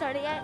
started yet?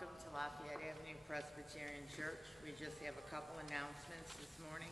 Welcome to Lafayette Avenue Presbyterian Church. We just have a couple announcements this morning.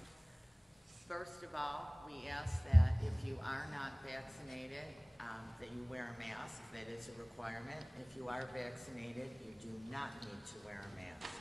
First of all, we ask that if you are not vaccinated, um, that you wear a mask. That is a requirement. If you are vaccinated, you do not need to wear a mask.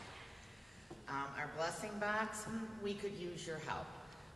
Um, our blessing box, we could use your help.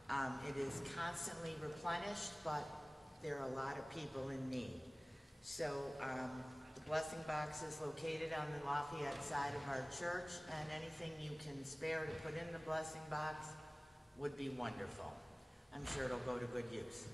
Um, it is constantly replenished, but there are a lot of people in need. So um, blessing box is located on the Lafayette side of our church, and anything you can spare to put in the blessing box would be wonderful. I'm sure it'll go to good use.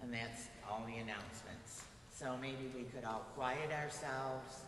And that's all the announcements. So maybe we could all quiet ourselves,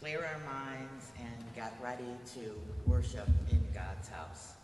clear our minds, and get ready to worship in God's house.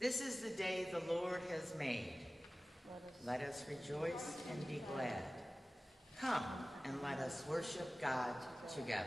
This is the day the Lord has made. Let us rejoice and be glad. Come and let us worship God together.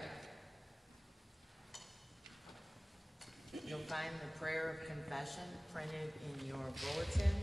You'll find the prayer of confession printed in your bulletin.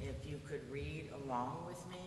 If you could read along with me.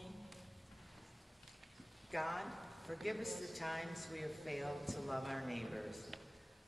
God, forgive us the times we have failed to love our neighbors.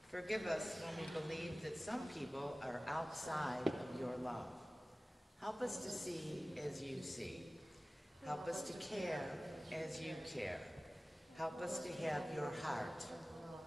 Forgive us when we believe that some people are outside of your love. Help us to see as you see. Help us to care as you care. Help us to have your heart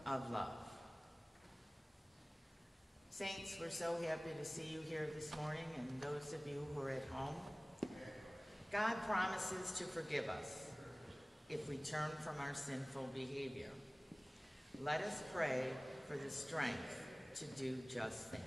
of love. Saints, we're so happy to see you here this morning and those of you who are at home. God promises to forgive us if we turn from our sinful behavior. Let us pray for the strength to do just that.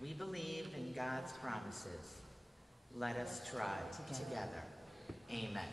We believe in God's promises. Let us try together. together. Amen.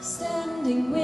Standing with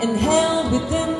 and held within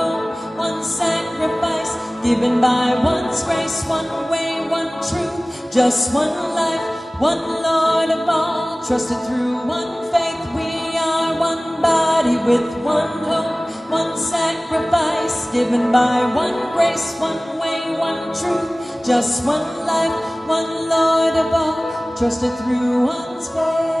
Just one life, one Lord of all, trusted through one faith. We are one body with one hope, one sacrifice, given by one grace, one way, one truth. Just one life, one Lord of all, trusted through one faith.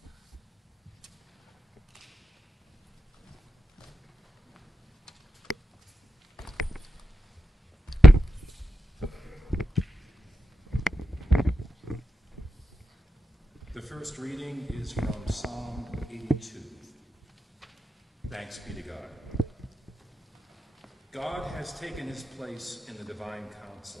Has taken his place in the divine council.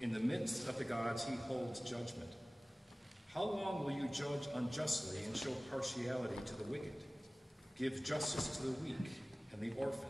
In the midst of the gods, he holds judgment. How long will you judge unjustly and show partiality to the wicked? Give justice to the weak and the orphan.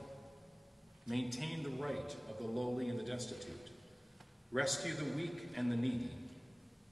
Maintain the right of the lowly and the destitute. Rescue the weak and the needy.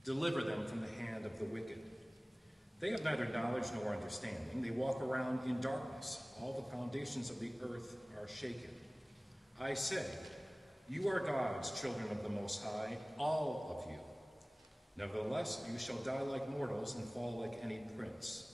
Deliver them from the hand of the wicked. They have neither knowledge nor understanding. They walk around in darkness. All the foundations of the earth are shaken. I say, You are God's children of the Most High, all of you. Nevertheless, you shall die like mortals and fall like any prince.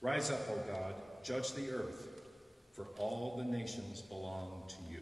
Rise up, O God, judge the earth, for all the nations belong to you.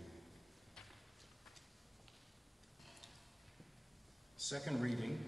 Second reading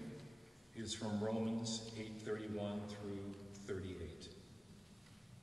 is from Romans 8:31 through 38.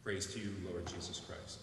Praise to you, Lord Jesus Christ.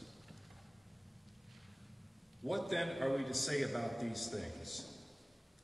What then are we to say about these things?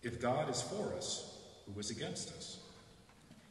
If God is for us, who is against us?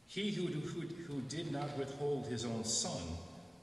He who, who, who did not withhold his own son,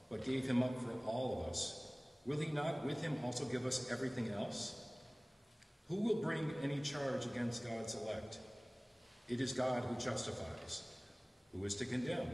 but gave him up for all of us, will he not with him also give us everything else? Who will bring any charge against God's elect? It is God who justifies. Who is to condemn?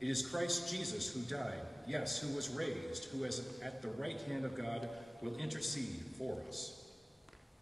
It is Christ Jesus who died, yes, who was raised, who is at the right hand of God will intercede for us.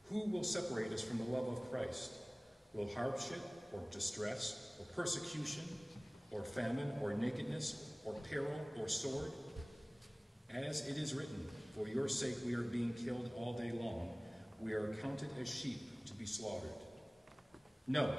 Who will separate us from the love of Christ? Will hardship or distress or persecution or famine or nakedness or peril or sword? As it is written, For your sake we are being killed all day long. We are accounted as sheep to be slaughtered. No,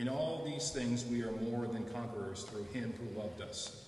in all these things we are more than conquerors through him who loved us.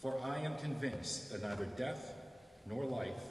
For I am convinced that neither death, nor life,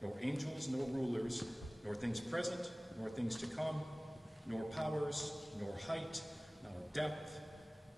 nor angels, nor rulers, nor things present, nor things to come, nor powers, nor height, nor depth,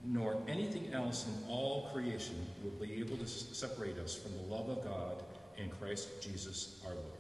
nor anything else in all creation will be able to separate us from the love of God in Christ Jesus our Lord.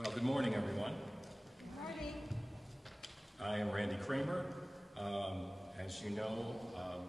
Well, good morning, everyone. Good morning. I am Randy Kramer. Um, as you know, um,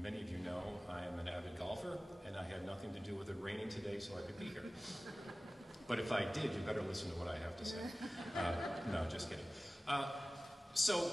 many of you know, I am an avid golfer, and I had nothing to do with it raining today, so I could be here. But if I did, you better listen to what I have to say. Uh, no, just kidding. Uh, so,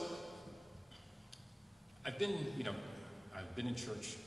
I've been, you know, I've been in church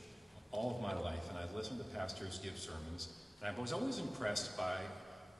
all of my life, and I've listened to pastors give sermons, and I was always impressed by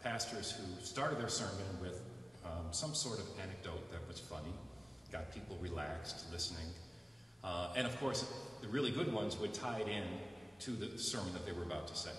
pastors who started their sermon with um, some sort of anecdote that was funny, got people relaxed, listening, uh, and of course, the really good ones would tie it in to the sermon that they were about to say.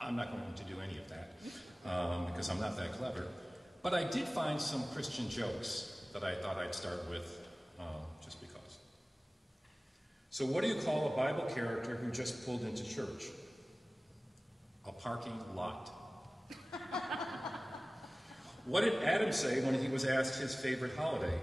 I'm not going to do any of that um, because I'm not that clever. But I did find some Christian jokes that I thought I'd start with um, just because. So, what do you call a Bible character who just pulled into church? A parking lot. what did Adam say when he was asked his favorite holiday?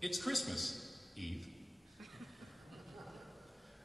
It's Christmas, Eve.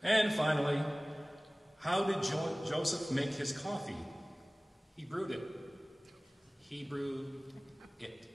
And finally, how did jo- Joseph make his coffee? He brewed it. He brewed it.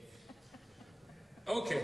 Okay,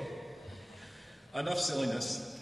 enough silliness.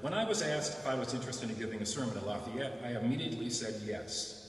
When I was asked if I was interested in giving a sermon at Lafayette, I immediately said yes.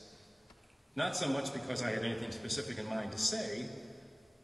Not so much because I had anything specific in mind to say,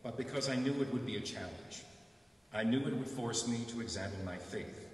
but because I knew it would be a challenge. I knew it would force me to examine my faith.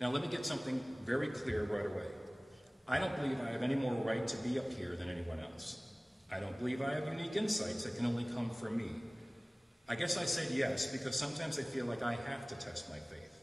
Now, let me get something very clear right away. I don't believe I have any more right to be up here than anyone else. I don't believe I have unique insights that can only come from me. I guess I said yes because sometimes I feel like I have to test my faith.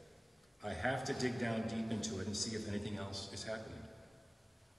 I have to dig down deep into it and see if anything else is happening.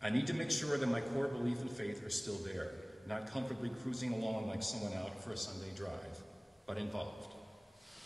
I need to make sure that my core belief and faith are still there, not comfortably cruising along like someone out for a Sunday drive, but involved,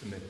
committed.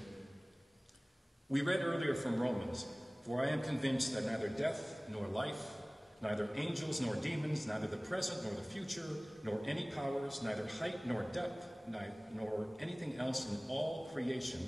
We read earlier from Romans, for I am convinced that neither death nor life, neither angels nor demons, neither the present nor the future, nor any powers, neither height nor depth, nor anything else in all creation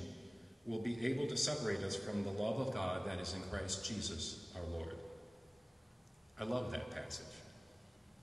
will be able to separate us from the love of God that is in Christ Jesus our Lord. I love that passage.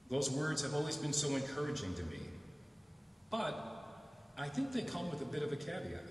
Those words have always been so encouraging to me. But I think they come with a bit of a caveat.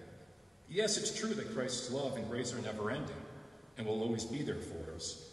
Yes, it's true that Christ's love and grace are never ending and will always be there for us.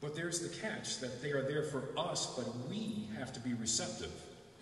But there's the catch that they are there for us, but we have to be receptive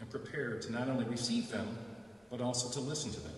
and prepared to not only receive them, but also to listen to them.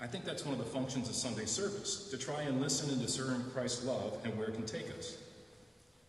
I think that's one of the functions of Sunday service, to try and listen and discern Christ's love and where it can take us.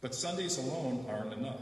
But Sundays alone aren't enough.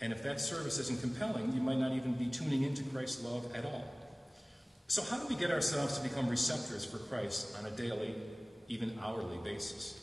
And if that service isn't compelling, you might not even be tuning into Christ's love at all. So, how do we get ourselves to become receptors for Christ on a daily, even hourly basis?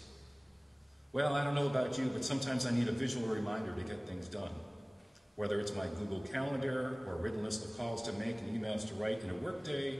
Well, I don't know about you, but sometimes I need a visual reminder to get things done. Whether it's my Google Calendar or a written list of calls to make and emails to write in a workday,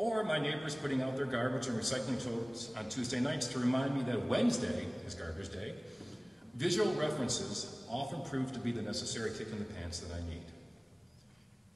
or my neighbors putting out their garbage and recycling totes on Tuesday nights to remind me that Wednesday is garbage day, visual references often prove to be the necessary kick in the pants that I need.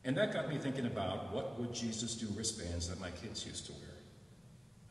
And that got me thinking about what would Jesus do wristbands that my kids used to wear.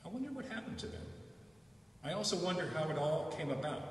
I wonder what happened to them. I also wonder how it all came about.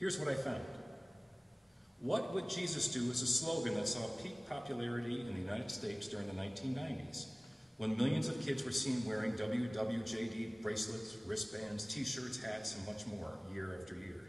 Here's what I found. What would Jesus do is a slogan that saw peak popularity in the United States during the 1990s, when millions of kids were seen wearing WWJD bracelets, wristbands, t-shirts, hats, and much more year after year.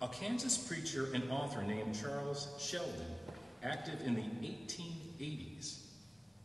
A Kansas preacher and author named Charles Sheldon active in the 1880s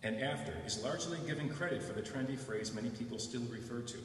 and after, is largely given credit for the trendy phrase many people still refer to.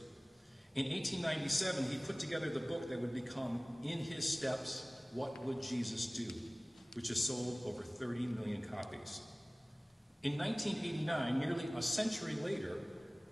In 1897, he put together the book that would become In His Steps, What Would Jesus Do?, which has sold over 30 million copies. In 1989, nearly a century later,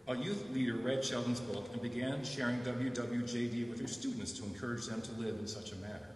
a youth leader read Sheldon's book and began sharing WWJD with her students to encourage them to live in such a manner.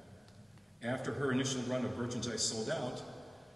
After her initial run of merchandise sold out,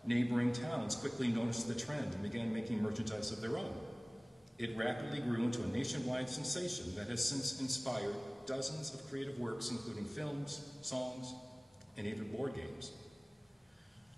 Neighboring towns quickly noticed the trend and began making merchandise of their own. It rapidly grew into a nationwide sensation that has since inspired dozens of creative works, including films, songs, and even board games.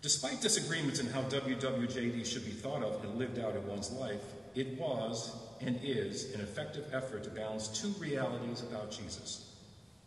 Despite disagreements in how WWJD should be thought of and lived out in one's life, it was and is an effective effort to balance two realities about Jesus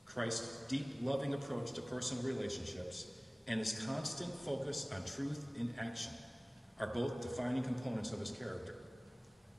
Christ's deep, loving approach to personal relationships and his constant focus on truth in action are both defining components of his character.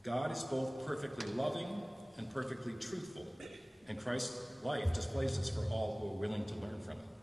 God is both perfectly loving and perfectly truthful, and Christ's life displays this for all who are willing to learn from it.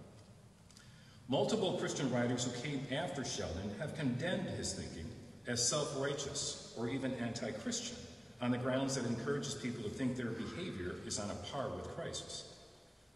Multiple Christian writers who came after Sheldon have condemned his thinking as self-righteous or even anti-Christian on the grounds that encourages people to think their behavior is on a par with Christ's.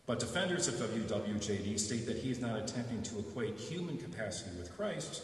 But defenders of WWJD state that he is not attempting to equate human capacity with Christ,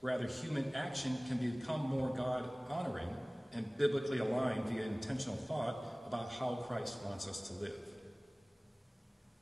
rather human action can become more God-honoring and biblically aligned via intentional thought about how Christ wants us to live.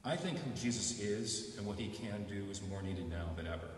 I think who Jesus is and what he can do is more needed now than ever.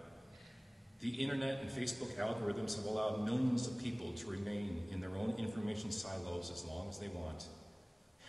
The internet and Facebook algorithms have allowed millions of people to remain in their own information silos as long as they want.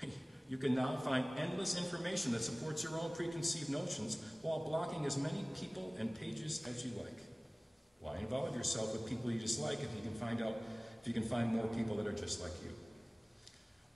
You can now find endless information that supports your own preconceived notions while blocking as many people and pages as you like. Why involve yourself with people you dislike if you can find out if you can find more people that are just like you?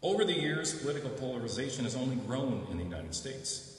Over the years, political polarization has only grown in the United States.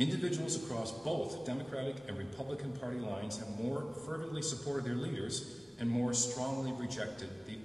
Individuals across both Democratic and Republican Party lines have more fervently supported their leaders and more strongly rejected the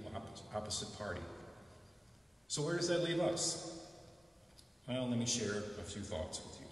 opposite party. So where does that leave us? Well, let me share a few thoughts with you.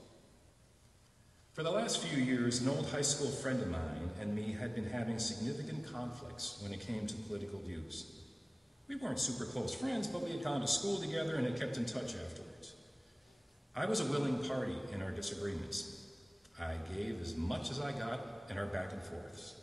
For the last few years, an old high school friend of mine and me had been having significant conflicts when it came to political views. We weren't super close friends, but we had gone to school together and had kept in touch afterwards. I was a willing party in our disagreements. I gave as much as I got in our back and forths.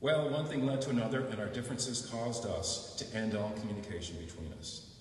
Well, one thing led to another, and our differences caused us to end all communication between us.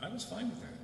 I was fine with that.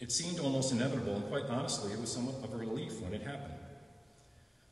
It seemed almost inevitable, and quite honestly, it was somewhat of a relief when it happened.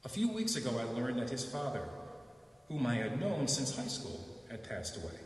A few weeks ago, I learned that his father, whom I had known since high school, had passed away.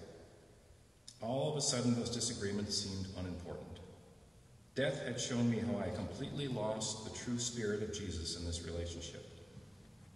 All of a sudden, those disagreements seemed unimportant. Death had shown me how I completely lost the true spirit of Jesus in this relationship.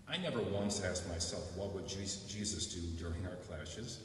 I never once asked myself, what would Jesus do during our clashes?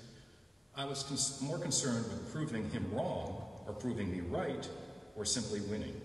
I was cons- more concerned with proving him wrong, or proving me right, or simply winning.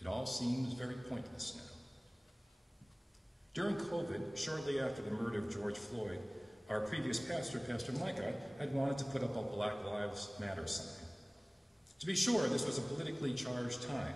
It all seems very pointless now. During COVID, shortly after the murder of George Floyd, our previous pastor, Pastor Micah, had wanted to put up a Black Lives Matter sign. To be sure, this was a politically charged time,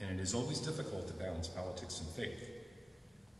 and it is always difficult to balance politics and faith.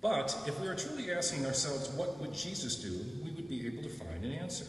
But if we are truly asking ourselves what would Jesus do, we would be able to find an answer.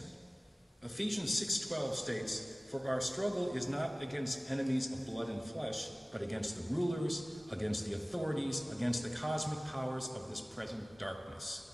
Ephesians 6:12 states, "For our struggle is not against enemies of blood and flesh, but against the rulers, against the authorities, against the cosmic powers of this present darkness."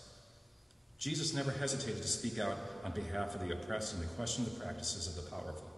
Jesus never hesitated to speak out on behalf of the oppressed and to question the practices of the powerful.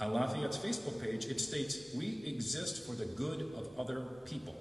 On Lafayette's Facebook page, it states, We exist for the good of other people.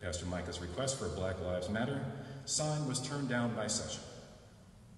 Pastor Micah's request for Black Lives Matter sign was turned down by session.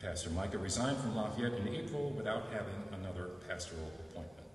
Pastor Micah resigned from Lafayette in April without having another pastoral appointment.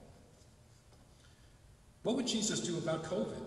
What would Jesus do about COVID?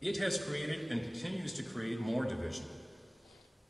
It has created and continues to create more division.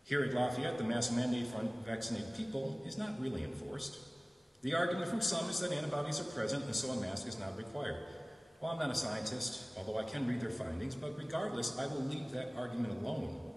Here at Lafayette, the mass mandate for unvaccinated people is not really enforced. The argument from some is that antibodies are present and so a mask is not required. Well, I'm not a scientist, although I can read their findings, but regardless, I will leave that argument alone.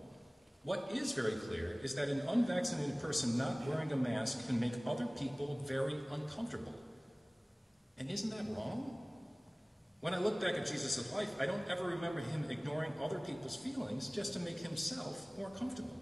What is very clear is that an unvaccinated person not wearing a mask can make other people very uncomfortable. And isn't that wrong? When I look back at Jesus' life, I don't ever remember him ignoring other people's feelings just to make himself more comfortable.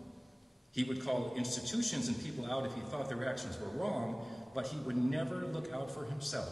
He would call institutions and people out if he thought their actions were wrong, but he would never look out for himself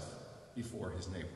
before his neighbor.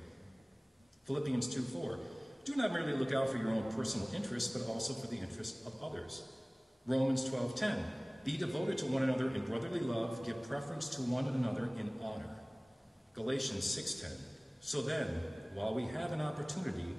Philippians 2 4. Do not merely look out for your own personal interests, but also for the interests of others. Romans 12 10. Be devoted to one another in brotherly love, give preference to one another in honor. Galatians 6:10. So then, while we have an opportunity,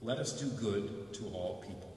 let us do good to all people.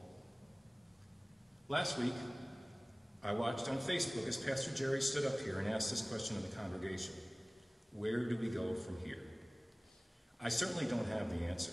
Last week, I watched on Facebook as Pastor Jerry stood up here and asked this question of the congregation Where do we go from here? I certainly don't have the answer,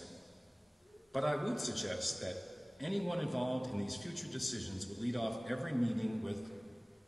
but I would suggest that anyone involved in these future decisions would lead off every meeting with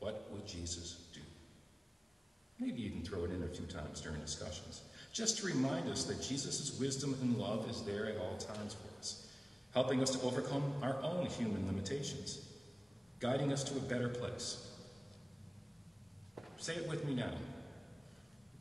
What would Jesus do? Maybe even throw it in a few times during discussions, just to remind us that Jesus' wisdom and love is there at all times for us, helping us to overcome our own human limitations guiding us to a better place. Say it with me now.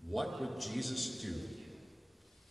What would Jesus do?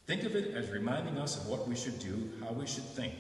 Think of it as reminding us of what we should do, how we should think.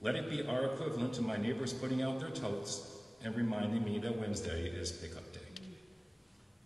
Let it be our equivalent to my neighbors putting out their totes and reminding me that Wednesday is pickup day.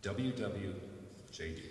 WWJD.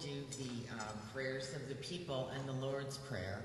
do the um, prayers of the people and the Lord's Prayer,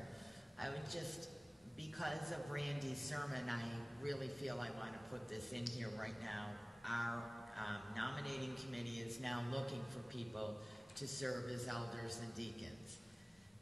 I would just, because of Randy's sermon, I really feel I want to put this in here right now. Our um, nominating committee is now looking for people to serve as elders and deacons.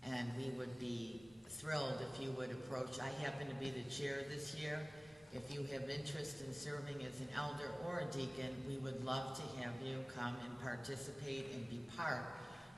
And we would be thrilled if you would approach. I happen to be the chair this year. If you have interest in serving as an elder or a deacon, we would love to have you come and participate and be part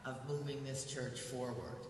of moving this church forward.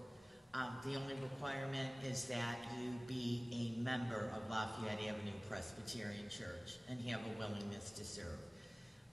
Um, the only requirement is that you be a member of Lafayette Avenue Presbyterian Church and have a willingness to serve.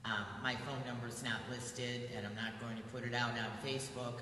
Um, my phone number is not listed, and I'm not going to put it out on Facebook,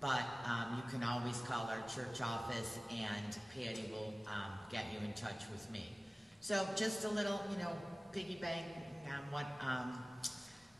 but um, you can always call our church office, and Patty will um, get you in touch with me. So just a little, you know, piggy bank on what um,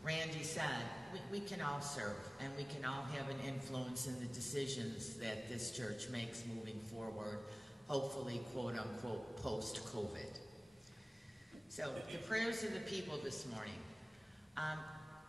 Randy said, we, we can all serve and we can all have an influence in the decisions that this church makes moving forward, hopefully, quote unquote, post COVID. So, the prayers of the people this morning. Um,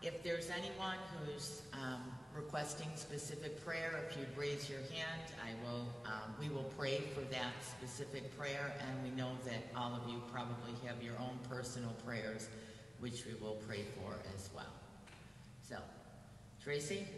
if there's anyone who's um, requesting specific prayer, if you'd raise your hand, I will. Um, we will pray for that specific prayer, and we know that all of you probably have your own personal prayers, which we will pray for as well. Tracy?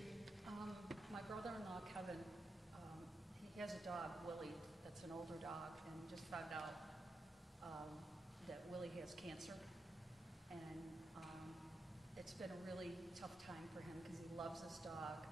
Um, my brother-in-law Kevin, um, he has a dog, Willie, that's an older dog, and just found out, um, that Willie has cancer. And, um, it's been a really tough time for him because he loves this dog.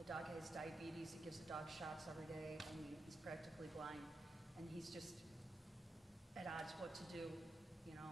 The dog has diabetes, he gives the dog shots every day, I mean, he's practically blind. And he's just at odds what to do, you know?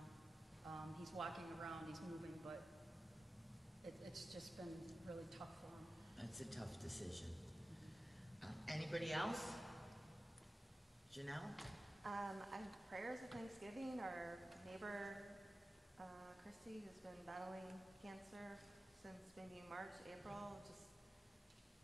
Um, he's walking around, he's moving, but it, it's just been really tough for him. That's a tough decision. Uh, Anybody else? Janelle? Um, and prayers of Thanksgiving, our neighbor, uh, Christy, who's been battling cancer since maybe March, April, just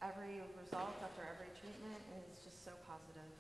every result after every treatment is just so positive.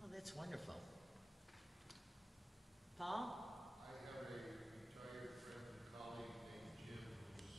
Oh, that's wonderful. Paul? I have a retired friend and colleague named Jim who's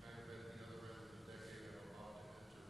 kind of at the other end of the decade and about to enter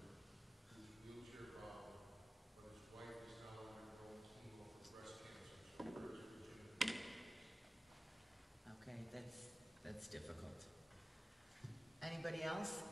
who's wheelchair bound, but his wife is now undergoing chemo for breast cancer, so prayers for Jim. Okay, that's, that's difficult. Anybody else?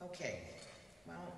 Okay, well,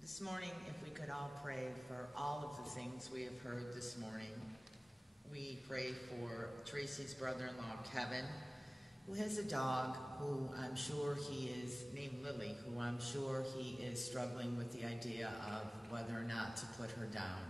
this morning, if we could all pray for all of the things we have heard this morning. We pray for Tracy's brother-in-law, Kevin, who has a dog who I'm sure he is, named Lily, who I'm sure he is struggling with the idea of whether or not to put her down.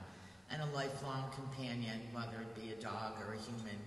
And a lifelong companion, whether it be a dog or a human,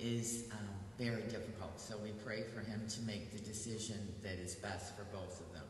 is um, very difficult. So we pray for him to make the decision that is best for both of them.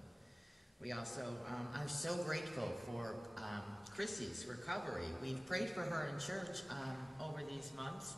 We also um, are so grateful for um, Chrissy's recovery. We've prayed for her in church um, over these months,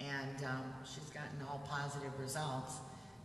and um, she's gotten all positive results,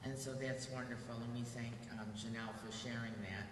and so that's wonderful. And we thank um, Janelle for sharing that.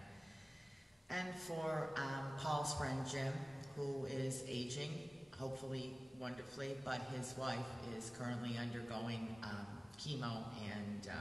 And for um, Paul's friend Jim, who is aging, hopefully wonderfully, but his wife is currently undergoing um, chemo, and uh,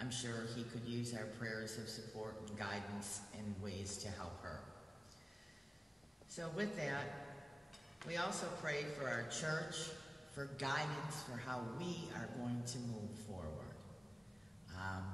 I'm sure he could use our prayers of support and guidance and ways to help her. So, with that, we also pray for our church, for guidance for how we are going to move forward. Um,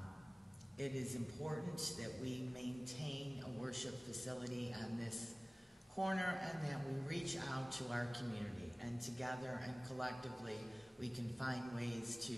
it is important that we maintain a worship facility on this corner and that we reach out to our community and together and collectively we can find ways to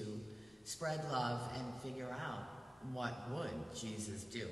spread love and figure out what would Jesus do.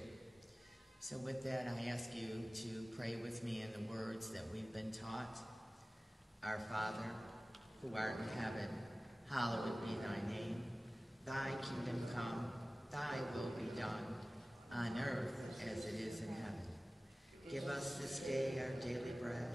So with that, I ask you to pray with me in the words that we've been taught. Our Father, who art in heaven, hallowed be thy name. Thy kingdom come, thy will be done, on earth as it is in heaven. Give us this day our daily bread,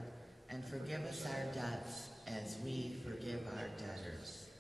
and forgive us our debts as we forgive our debtors.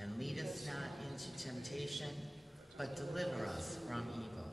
And lead us not into temptation, but deliver us from evil.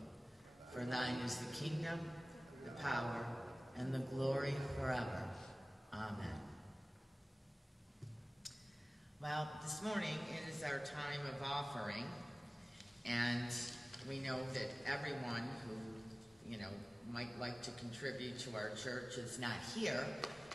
For thine is the kingdom, the power, and the glory forever. Amen. Well, this morning it is our time of offering, and we know that everyone who, you know, might like to contribute to our church is not here.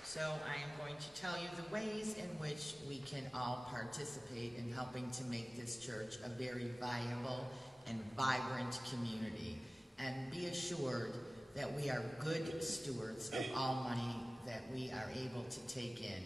So I am going to tell you the ways in which we can all participate in helping to make this church a very viable and vibrant community. And be assured that we are good stewards of all money that we are able to take in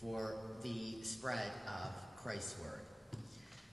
for the spread of Christ's Word.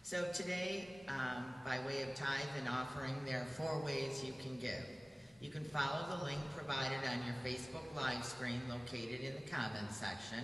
So today, um, by way of tithe and offering, there are four ways you can give. You can follow the link provided on your Facebook live screen located in the comments section.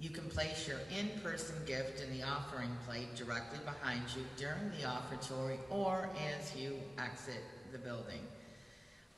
You can place your in-person gift in the offering plate directly behind you during the offertory or as you exit the building.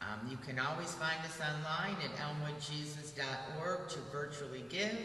Um, you can always find us online at elmwoodjesus.org to virtually give,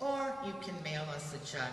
or you can mail us a check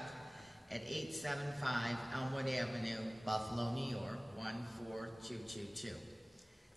at 875 Elmwood Avenue, Buffalo, New York, 14222.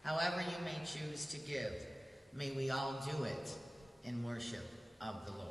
However you may choose to give, may we all do it in worship of the Lord.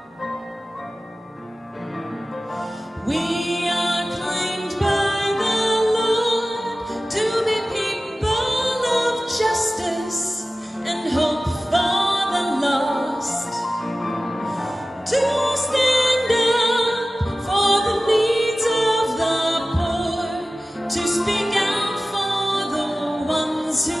ones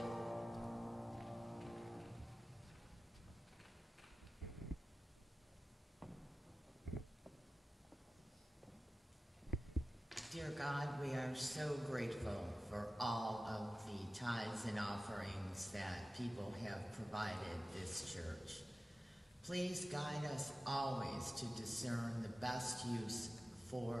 for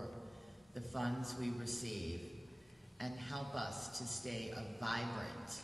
the funds we receive and help us to stay a vibrant,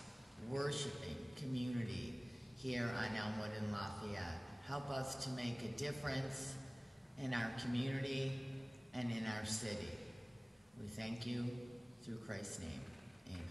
worshiping community here on Elmwood and Lafayette. Help us to make a difference in our community and in our city. We thank you through Christ's name. Amen.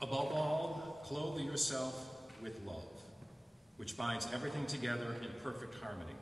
Above all, clothe yourself with love, which binds everything together in perfect harmony.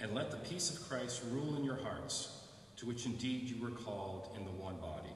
And let the peace of Christ rule in your hearts, to which indeed you were called in the one body.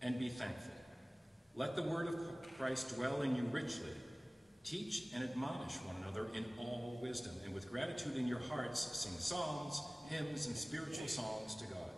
And be thankful. Let the word of Christ dwell in you richly. Teach and admonish one another in all wisdom, and with gratitude in your hearts, sing psalms, hymns, and spiritual songs to God.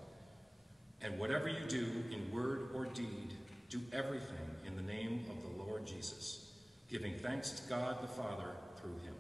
And whatever you do in word or deed, do everything in the name of the Lord Jesus, giving thanks to God the Father through him.